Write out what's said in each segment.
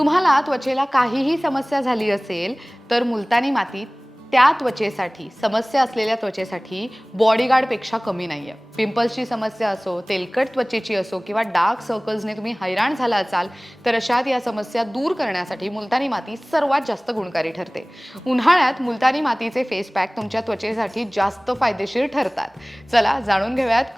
तुम्हाला त्वचेला काहीही समस्या झाली असेल तर मुलतानी माती त्या त्वचेसाठी समस्या असलेल्या त्वचेसाठी बॉडीगार्डपेक्षा कमी नाही आहे पिंपल्सची समस्या असो तेलकट त्वचेची असो किंवा डार्क सर्कल्सने तुम्ही हैराण झाला असाल तर अशात या समस्या दूर करण्यासाठी मुलतानी माती सर्वात जास्त गुणकारी ठरते. उन्हाळ्यात मुलतानी मातीचे फेस पॅक तुमच्या त्वचेसाठी जास्त फायदेशीर ठरतात. चला जाणून घेऊयात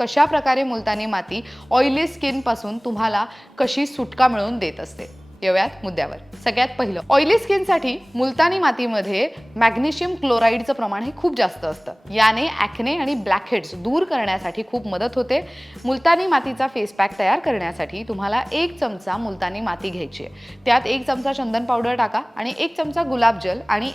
कशा प्रकारे मुलतानी माती ऑइली स्किनपासून तुम्हाला कशी सुटका मिळवून देत असते. येऊयात मुद्द्यावर. सगळ्यात पहिलं ऑइली स्किनसाठी मुलतानी मातीमध्ये मॅग्नेशियम क्लोराईडचं प्रमाण हे खूप जास्त असतं. याने ॲक्ने आणि ब्लॅकहेड्स दूर करण्यासाठी खूप मदत होते. मुलतानी मातीचा फेस पॅक तयार करण्यासाठी तुम्हाला एक चमचा मुलतानी माती घ्यायची आहे. त्यात एक चमचा चंदन पावडर टाका आणि एक चमचा गुलाबजल आणि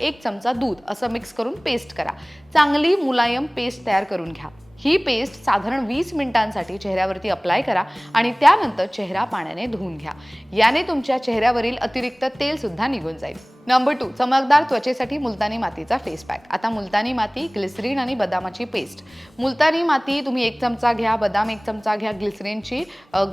एक चमचा दूध असं मिक्स करून पेस्ट करा. चांगली मुलायम पेस्ट तयार करून घ्या. ही पेस्ट साधारण वीस मिनिटांसाठी चेहऱ्यावरती अप्लाय करा आणि त्यानंतर चेहरा पाण्याने धुवून घ्या. याने तुमच्या चेहऱ्यावरील अतिरिक्त तेलसुद्धा निघून जाईल. नंबर टू चमकदार त्वचेसाठी मुलतानी मातीचा फेस पॅक आता मुलतानी माती ग्लिसरीन आणि बदामाची पेस्ट मुलतानी माती तुम्ही एक चमचा घ्या बदाम एक चमचा घ्या ग्लिसरीनची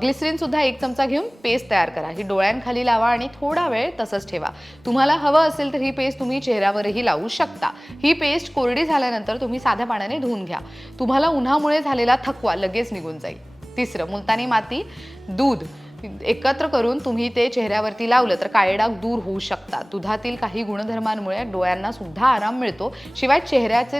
ग्लिसरीन सुद्धा एक चमचा घेऊन पेस्ट तयार करा. ही डोळ्यांखाली लावा आणि थोडा वेळ तसंच ठेवा. तुम्हाला हवं असेल तर ही पेस्ट तुम्ही चेहऱ्यावरही लावू शकता. ही पेस्ट कोरडी झाल्यानंतर तुम्ही साध्या पाण्याने धुवून घ्या. तुम्हाला उन्हामुळे झालेला थकवा लगेच निघून जाईल. तिसरं मुलतानी माती दूध. एकत्र करून तुम्ही ते चेहऱ्यावरती लावलं तर काळे डाग दूर होऊ शकतात. दुधातील काही गुणधर्मांमुळे डोळ्यांना सुद्धा आराम मिळतो. शिवाय चेहऱ्याचे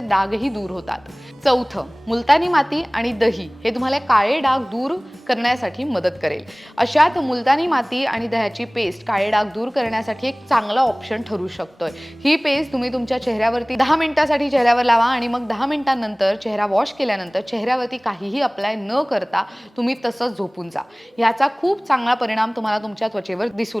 डागही दूर होतात. चौथं मुलतानी माती आणि दही. हे तुम्हाला काळे डाग दूर करण्यासाठी मदत करेल. अशात मुलतानी माती आणि दह्याची पेस्ट काळे डाग दूर करण्यासाठी एक चांगला ऑप्शन ठरू शकतोय. ही पेस्ट तुम्ही तुमच्या चेहऱ्यावरती दहा मिनिटासाठी चेहऱ्यावर लावा आणि मग दहा मिनिटांनंतर चेहरा वॉश केल्यानंतर चेहऱ्यावरती काहीही अप्लाय न करता तुम्ही तसंच झोपून जा. ह्याचा खूप चांगला परिणाम तुम्हाला तुमच्या त्वचेवर दिसू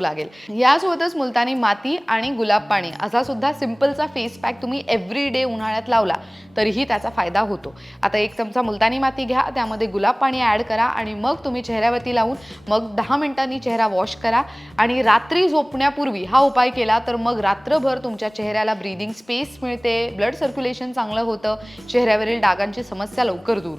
लागेल. यासोबतच मुलतानी माती आणि गुलाब पाणी असा सुद्धा सिम्पलचा फेस पॅक तुम्ही एव्हरी डे उन्हाळ्यात लावला तरीही त्याचा फायदा होतो. आता एक चमचा मुलतानी माती घ्या त्यामध्ये गुलाब पाणी ॲड करा आणि मग मग तुम्ही चेहऱ्यावरती लावून मग दहा मिनिटांनी चेहरा वॉश करा. आणि रात्री झोपण्यापूर्वी हा उपाय केला तर मग रात्रभर तुमच्या चेहऱ्याला ब्रीदिंग स्पेस मिळते. ब्लड सर्क्युलेशन चांगलं होतं. चेहऱ्यावरील डागांची समस्या लवकर दूर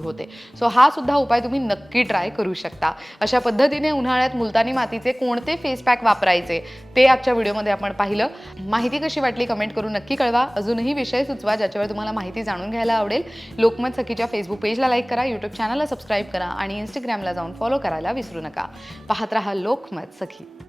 होते. सो हा सुद्धा उपाय तुम्ही नक्की ट्राय करू शकता. अशा पद्धतीने उन्हाळ्यात मुलतानी मातीचे कोणते फेस पॅक वापरायचे ते आजच्या व्हिडिओमध्ये आपण पाहिलं. माहिती कशी वाटली कमेंट करून नक्की कळवा. अजूनही विषय सुचवा ज्याच्यावर तुम्हाला माहिती जाणून घ्यायला आवडेल. लोकमत सखीच्या फेसबुक पेजला लाईक करा यूट्यूब चॅनलला सबस्क्राईब करा आणि इंस्टाग्रामला जाऊन जाऊन फॉलो करायला विसरू नका. पाहत रहा लोकमत सखी.